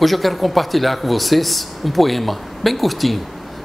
Hoje eu quero compartilhar com vocês um poema bem curtinho.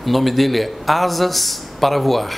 O nome dele é Asas para Voar.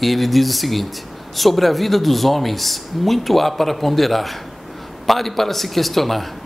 E ele diz o seguinte: Sobre a vida dos homens, muito há para ponderar. Pare para se questionar.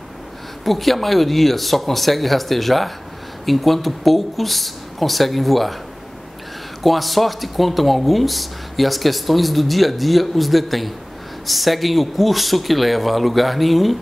Por que a maioria só consegue rastejar enquanto poucos conseguem voar? Com a sorte contam alguns e as questões do dia a dia os detêm. Seguem o curso que leva a lugar nenhum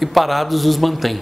e parados os mantém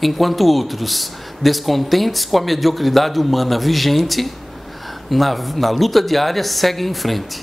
enquanto outros, descontentes com a mediocridade humana vigente, na, na luta diária seguem em frente.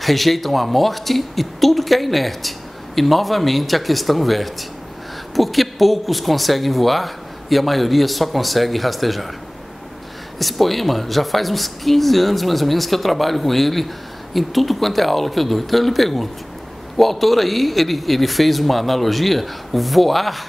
Rejeitam a morte e tudo que é inerte, e novamente a questão verte. Por que poucos conseguem voar e a maioria só consegue rastejar? Esse poema já faz uns 15 anos mais ou menos que eu trabalho com ele em tudo quanto é aula que eu dou. Então eu lhe pergunto: o autor aí, ele, ele fez uma analogia, o voar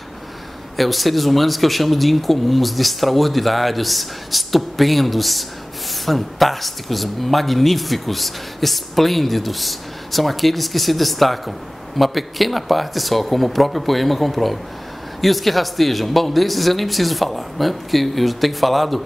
é, os seres humanos que eu chamo de incomuns, de extraordinários, estupendos, fantásticos, magníficos, esplêndidos. São aqueles que se destacam, uma pequena parte só, como o próprio poema comprova. E os que rastejam? Bom, desses eu nem preciso falar, né? porque eu tenho falado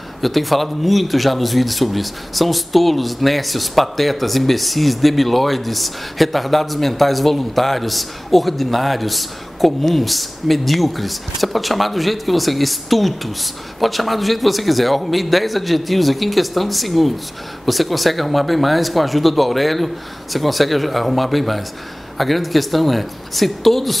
eu tenho falado muito já nos vídeos sobre isso. São os tolos, nécios, patetas, imbecis, debilóides, retardados mentais voluntários, ordinários, comuns, medíocres. Você pode chamar do jeito que você quiser, estultos, pode chamar do jeito que você quiser. Eu arrumei 10 adjetivos aqui em questão de segundos. Você consegue arrumar bem mais, com a ajuda do Aurélio, você consegue arrumar bem mais. A grande questão é: se todos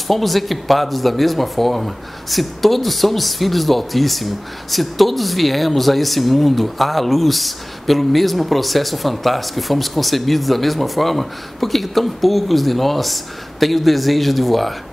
fomos equipados da mesma forma, se todos somos filhos do Altíssimo, se todos viemos a esse mundo à luz pelo mesmo processo fantástico e fomos concebidos da mesma forma, por que tão poucos de nós têm o desejo de voar?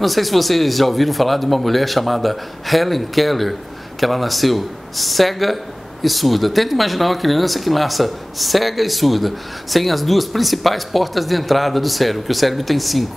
Não sei se vocês já ouviram falar de uma mulher chamada Helen Keller, que ela nasceu cega e surda. Tenta imaginar uma criança que nasça cega e surda, sem as duas principais portas de entrada do cérebro, que o cérebro tem cinco.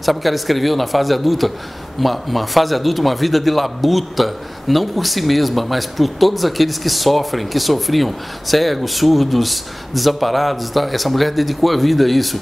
Sabe o que ela escreveu na fase adulta? Uma, uma fase adulta, uma vida de labuta, não por si mesma, mas por todos aqueles que sofrem, que sofriam, cegos, surdos, desamparados. Tá? Essa mulher dedicou a vida a isso.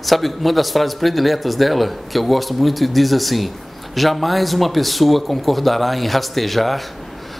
Sabe, uma das frases prediletas dela, que eu gosto muito, diz assim: Jamais uma pessoa concordará em rastejar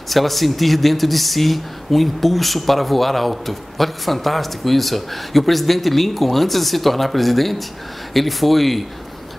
se ela sentir dentro de si um impulso para voar alto. Olha que fantástico isso. E o presidente Lincoln, antes de se tornar presidente, ele foi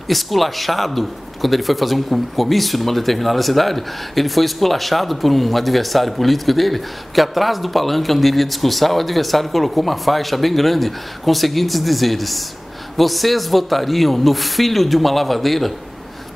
esculachado quando ele foi fazer um comício numa determinada cidade, ele foi esculachado por um adversário político dele, porque atrás do palanque onde ele ia discursar, o adversário colocou uma faixa bem grande com os seguintes dizeres: Vocês votariam no filho de uma lavadeira?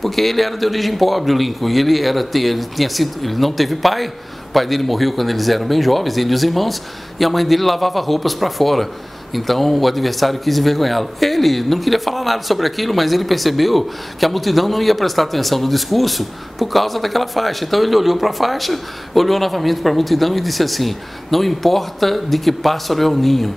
Porque ele era de origem pobre, o Lincoln, e ele, era, ele, tinha sido, ele não teve pai, o pai dele morreu quando eles eram bem jovens, ele e os irmãos, e a mãe dele lavava roupas para fora. Então o adversário quis envergonhá-lo. Ele não queria falar nada sobre aquilo, mas ele percebeu que a multidão não ia prestar atenção no discurso por causa daquela faixa. Então ele olhou para a faixa, olhou novamente para a multidão e disse assim: Não importa de que pássaro é o ninho,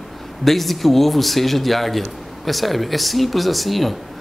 desde que o ovo seja de águia. Percebe? É simples assim, ó.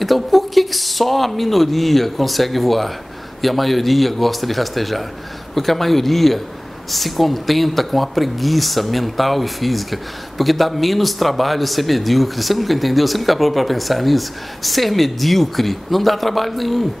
Então, por que, que só a minoria consegue voar e a maioria gosta de rastejar? Porque a maioria se contenta com a preguiça mental e física, porque dá menos trabalho ser medíocre. Você nunca entendeu? Você nunca parou para pensar nisso? Ser medíocre não dá trabalho nenhum.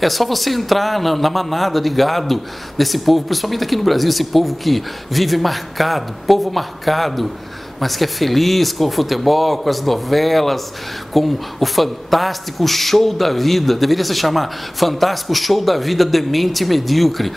É só você entrar na, na, manada de gado desse povo, principalmente aqui no Brasil, esse povo que vive marcado, povo marcado mas que é feliz com o futebol, com as novelas, com o fantástico show da vida. Deveria se chamar Fantástico Show da Vida Demente e Medíocre.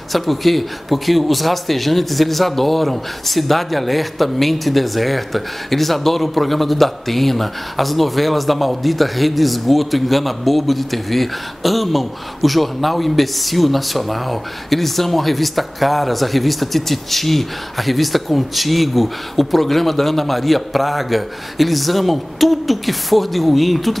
Sabe por quê? Porque os rastejantes, eles adoram Cidade Alerta, Mente Deserta. Eles adoram o programa do Datena, as novelas da maldita Rede Esgoto, Engana Bobo de TV. Amam o jornal Imbecil Nacional. Eles amam a revista Caras, a revista Tititi, a revista Contigo, o programa da Ana Maria Praga. Eles amam tudo que for de ruim, tudo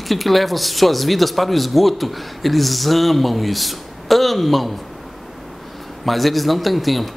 que, leva suas vidas para o esgoto. Eles amam isso. Amam mas eles não têm tempo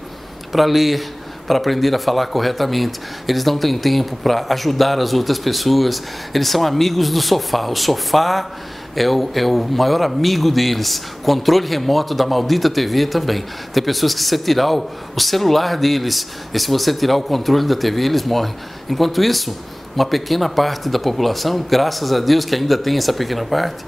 para ler, para aprender a falar corretamente, eles não têm tempo para ajudar as outras pessoas, eles são amigos do sofá. O sofá é o, é o maior amigo deles. Controle remoto da maldita TV também. Tem pessoas que se você tirar o, o celular deles e se você tirar o controle da TV, eles morrem. Enquanto isso, uma pequena parte da população, graças a Deus que ainda tem essa pequena parte,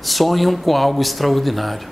sonham com algo extraordinário.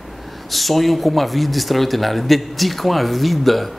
Sonham com uma vida extraordinária, dedicam a vida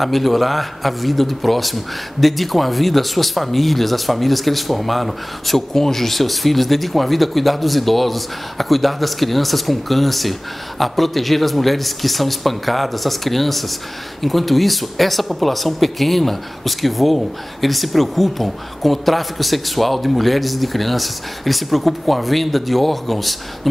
a melhorar a vida do próximo. Dedicam a vida às suas famílias, às famílias que eles formaram, seu cônjuge, seus filhos. Dedicam a vida a cuidar dos idosos, a cuidar das crianças com câncer, a proteger as mulheres que são espancadas, as crianças. Enquanto isso, essa população pequena, os que voam, eles se preocupam com o tráfico sexual de mulheres e de crianças, eles se preocupam com a venda de órgãos no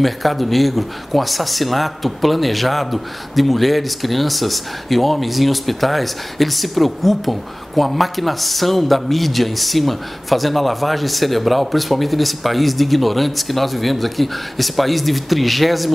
mercado negro, com assassinato planejado de mulheres, crianças e homens em hospitais eles se preocupam com a maquinação da mídia em cima, fazendo a lavagem cerebral, principalmente nesse país de ignorantes que nós vivemos aqui, esse país de 33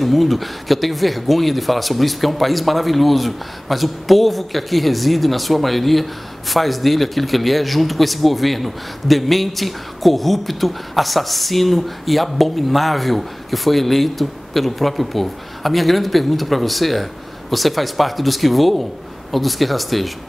mundo, que eu tenho vergonha de falar sobre isso, porque é um país maravilhoso, mas o povo que aqui reside, na sua maioria, faz dele aquilo que ele é, junto com esse governo demente, corrupto, assassino e abominável que foi eleito pelo próprio povo. A minha grande pergunta para você é: você faz parte dos que voam ou dos que rastejam.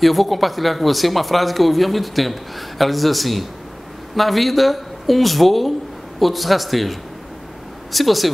E eu vou compartilhar com você uma frase que eu ouvi há muito tempo. Ela diz assim: Na vida, uns voam, outros rastejam. Se você,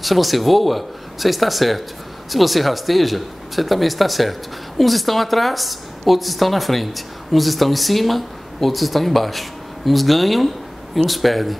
se você voa, você está certo. Se você rasteja, você também está certo. Uns estão atrás, outros estão na frente. Uns estão em cima, outros estão embaixo. Uns ganham e uns perdem.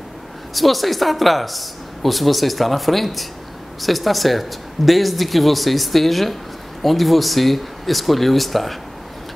Se você está atrás ou se você está na frente, você está certo, desde que você esteja onde você escolheu estar.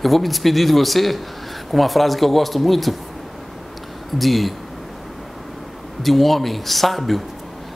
Eu vou me despedir de você com uma frase que eu gosto muito de, de um homem sábio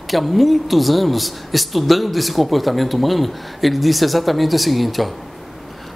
que há muitos anos, estudando esse comportamento humano, ele disse exatamente o seguinte: ó,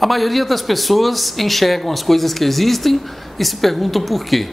a maioria das pessoas enxergam as coisas que existem e se perguntam por quê.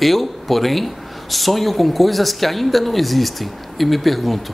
Eu, porém, sonho com coisas que ainda não existem e me pergunto: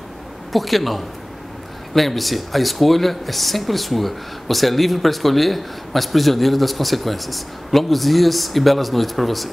por que não? Lembre-se, a escolha é sempre sua. Você é livre para escolher, mas prisioneiro das consequências. Longos dias e belas noites para você.